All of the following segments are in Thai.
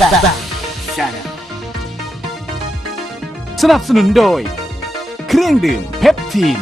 Bang Channel สนับสนุนโดย เครื่องดื่มเพปทีน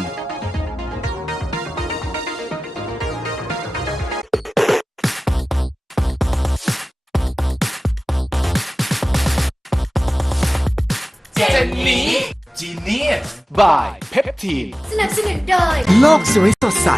เจนนี้จีนียสบายเพปทีน สนับสนุนโดย โลกสวยสดใส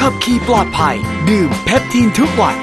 ขับขี่ปลอดภัย ดื่มเพปทีนทุกวัน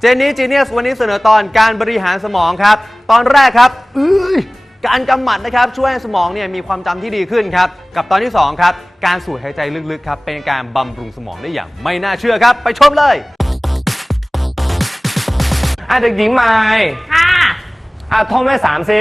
เจนนี่จีเนียสวันนี้เสนอตอนการบริหารสมองครับ ตอนแรกครับเอ้ยการกำหมัดนะครับช่วยให้สมองเนี่ยมีความจำที่ดีขึ้นครับกับตอนที่ 2 ครับ การสูดหายใจลึกๆครับเป็นการบำรุงสมองได้อย่างไม่น่าเชื่อครับ ไปชมเลยอะเด็กหญิงไม้ค่ะอะท่องแม่สามสิ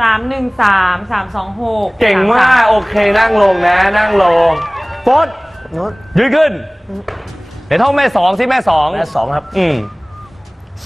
สามหนึ่งสามสามสองหกเก่งมากโอเคนั่งลงนะ นั่งลงโฟดยืนขึ้นเดี๋ยวท่องแม่สองสิแม่สองแม่สองครับ อืม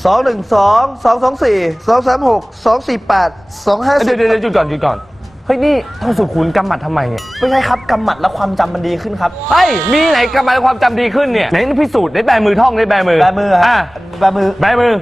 สองหนึ่งสองสองสองสี่สองสามหกสองสี่แปดสองห้าสิเดี๋บยวเดี๋ยวเดี๋ยวหยุดก่อนหยุดก่อน เฮ้ย นี่ท่องสุขุนกำหมัดทำไมเนี่ย ไม่ใช่ครับกำหมัดแล้วความจำมันดีขึ้นครับ เฮ้ย มีไหนกำหมัดความจำดีขึ้นเนี่ย ไหนพิสูจน์ได้แบมือท่องได้แบมือแบมืออะฮะแบมือแบมือ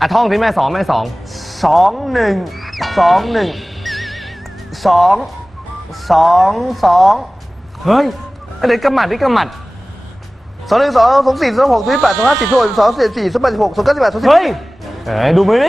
อะท่องที่แม่สองแม่สองสองหนึ่งสองหนึ่งสองสองสองเฮ้ยเดี๋ยวกำหมัดนี่กำหมัด สองหนึ่งสองสองสี่สองหกสองแปดสองห้าสิบสองสองสี่สี่สองแปดสิบหกสองเก้าสิบแปดสองสิบเฮ้ยเอ้ยดูมือดิ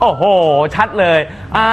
โอ้โห ชัดเลย อ่า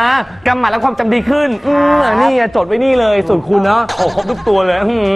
กำหมัดแล้วความจำดีขึ้น อืมอะนี่ไงจดไว้นี่เลยสูตรคุณเนาะโอ้ครบทุกตัวเลยอืม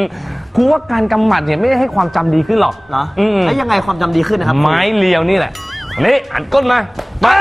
ครูว่าการกำหมัดเนี่ยไม่ได้ให้ความจำดีขึ้นหรอกเนาะอืมแล้วยังไงความจำดีขึ้นนะครับ ไม้เลียวนี่แหละอันนี้อันก้นมามา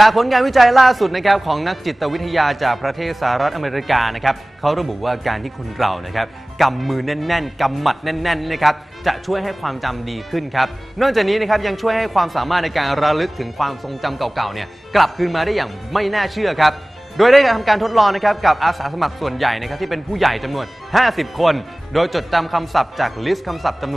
จากผลการวิจัยล่าสุดนะครับของนักจิตวิทยาจากประเทศสหรัฐอเมริกานะครับเขาระบุว่าการที่คนเรานะครับกำมือแน่น ๆกำหมัดแน่นๆนะครับจะช่วยให้ความจำดีขึ้นครับนอกจากนี้นะครับยังช่วยให้ความสามารถในการระลึกถึงความทรงจำเก่าๆเนี่ยกลับคืนมาได้อย่างไม่น่าเชื่อครับโดยได้ทำการทดลองนะครับกับอาสาสมัครส่วนใหญ่นะครับที่เป็นผู้ใหญ่จำนวน 50 คน โดยจดจำคำศัพท์จากลิสต์คำศัพท์จำน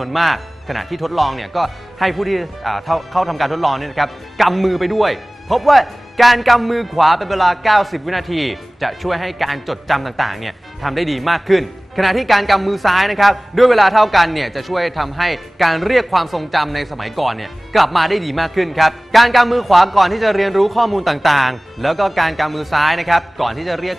วนมาก ขณะที่ทดลองเนี่ยก็ให้ผู้ที่อ่าเข้าเข้าทำการทดลองเนี่ยนะครับกำมือไปด้วย พบว่าการกำมือขวาเป็นเวลา 90 วินาที จะช่วยให้การจดจำต่างๆเนี่ยทำได้ดีมากขึ้น ขณะที่การกำมือซ้ายนะครับด้วยเวลาเท่ากันเนี่ยจะช่วยทำให้การเรียกความทรงจำในสมัยก่อนเนี่ยกลับมาได้ดีมากขึ้นครับการกำมือขวาก่อนที่จะเรียนรู้ข้อมูลต่างๆ แล้วก็การกำมือซ้ายนะครับก่อนที่จะเรียก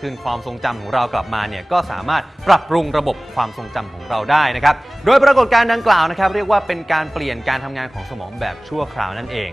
คืนความทรงจำของเรากลับมาเนี่ยก็สามารถปรับปรุงระบบความทรงจำของเราได้นะครับโดยปรากฏการณ์ดังกล่าวนะครับเรียกว่าเป็นการเปลี่ยนการทำงานของสมองแบบชั่วคราวนั่นเอง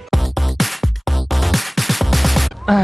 อ่า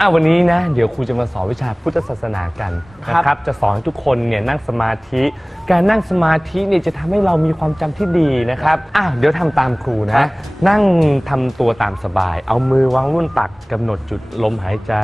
อะวันนี้นะ เดี๋ยวครูจะมาสอนวิชาพุทธศาสนากันนะครับ จะสอนให้ทุกคนเนี่ยนั่งสมาธิ การนั่งสมาธิเนี่ยจะทำให้เรามีความจำที่ดีนะครับอะเดี๋ยวทำตามครูนะนั่งทำตัวตามสบาย เอามือวางบนตักกำหนดจุดลมหายใจ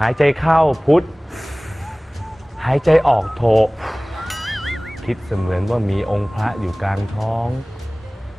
หายใจเข้าพุทธหายใจออกโท คิดเสมือนว่ามีองค์พระอยู่กลางท้อง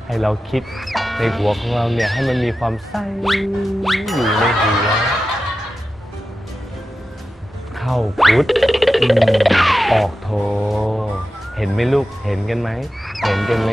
ให้เราคิด ในหัวของเราเนี่ยให้มันมีความใสอยู่ในหัวเข้าพุทธออกโท เห็นไหมลูกเห็นกันไหม เห็นกันไหม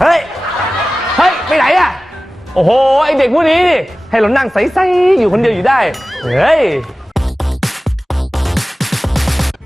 เฮ้ย เฮ้ย ไปไหนอะโอ้โห ไอเด็กพวกนี้ ให้เรานั่งใสๆอยู่คนเดียวอยู่ได้ เฮ้ย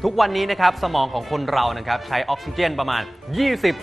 ทุกวันนี้นะครับสมองของคนเรานะครับใช้ออกซิเจนประมาณ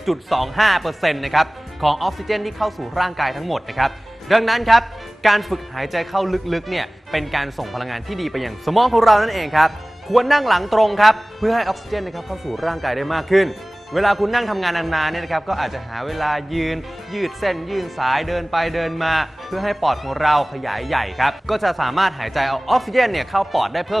20.25%นะครับ ของออกซิเจนที่เข้าสู่ร่างกายทั้งหมดนะครับ ดังนั้นครับ การฝึกหายใจเข้าลึกๆ เนี่ยเป็นการส่งพลังงานที่ดีไปยังสมองของเรานั่นเองครับ ควรนั่งหลังตรงครับเพื่อให้ออกซิเจนนะครับเข้าสู่ร่างกายได้มากขึ้น เวลาคุณนั่งทำงานนานๆเนี่ยนะครับก็อาจจะหาเวลายืน ยืดเส้นยืดสายเดินไปเดินมา เพื่อให้ปอดของเราขยายใหญ่ครับก็จะสามารถหายใจเอาออกซิเจนเนี่ยเข้าปอดได้เพิ่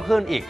มขึ้นอีก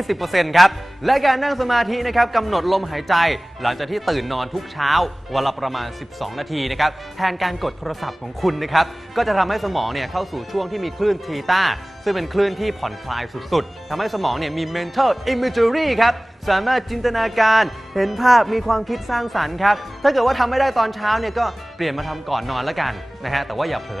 20%ครับและการนั่งสมาธินะครับกำหนดลมหายใจ หลังจากที่ตื่นนอนทุกเช้าวันละประมาณ 12 นาทีนะครับแทนการกดโทรศัพท์ของคุณนะครับก็จะทำให้สมองเนี่ยเข้าสู่ช่วงที่มีคลื่นทีตาซึ่งเป็นคลื่นที่ผ่อนคลายสุดๆทำให้สมองเนี่ยมี mental imagery ครับ สามารถจินตนาการเห็นภาพมีความคิดสร้างสรรค์ครับ ถ้าเกิดว่าทำไม่ได้ตอนเช้าเนี่ยก็เปลี่ยนมาทำก่อนนอนแล้วกันนะฮะแต่ว่าอย่าเผลอ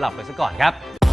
หลับไปซะก่อนครับ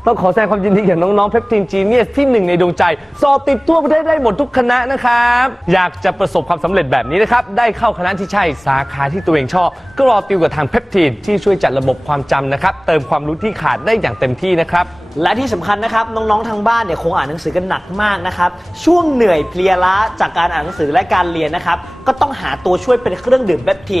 ต้องขอแสดงความยินดีกับน้องๆเพปทีนจีเนียสที่หนึ่งในดวงใจ สอบติดทั่วประเทศได้หมดทุกคณะนะครับ อยากจะประสบความสำเร็จแบบนี้นะครับ ได้เข้าคณะที่ใช่สาขาที่ตัวเองชอบ ก็รอติวกับทางเพปทีนที่ช่วยจัดระบบความจำนะครับ เติมความรู้ที่ขาดได้อย่างเต็มที่นะครับ และที่สำคัญนะครับน้องๆทางบ้านเนี่ยคงอ่านหนังสือกันหนักมากนะครับช่วงเหนื่อยเพลียล้าจากการอ่านหนังสือและการเรียนนะครับก็ต้องหาตัวช่วยเป็นเครื่องดื่มเบปที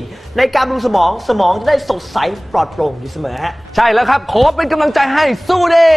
นในการบำรุงสมองสมองจะได้สดใสปลอดโปร่งอยู่เสมอฮะใช่แล้วครับขอเป็นกำลังใจให้สู้เด้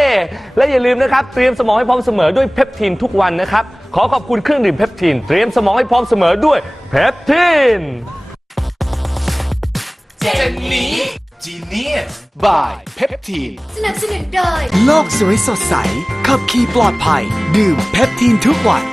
และอย่าลืมนะครับเตรียมสมองให้พร้อมเสมอด้วยเพปทีนทุกวันนะครับขอขอบคุณเครื่องดื่มเพปทีนเตรียมสมองให้พร้อมเสมอด้วยเพปทีนเจนนี้ Genius by Peptine สนับสนุนโดย โลกสวยสดใส ขับขี่ปลอดภัย ดื่มเพปทีนทุกวัน